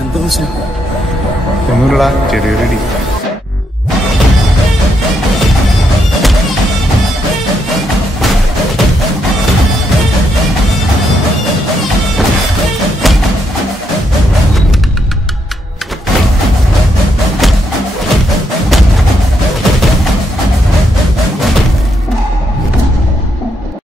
എന്തോ ചെറിയൊരു ഇടി